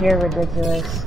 You're ridiculous.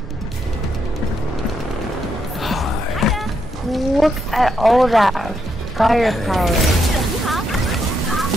Look at all that firepower.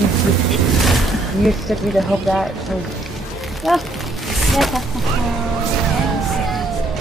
You, you stick me to help that.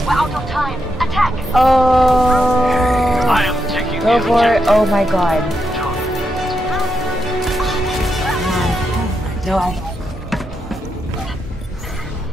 We're out of time. Attack! Oh. I am oh. taking Go for it. Oh my god. No, I.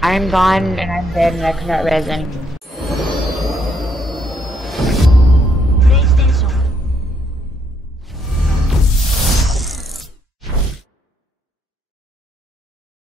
I'm gone and I'm dead and I cannot res anymore.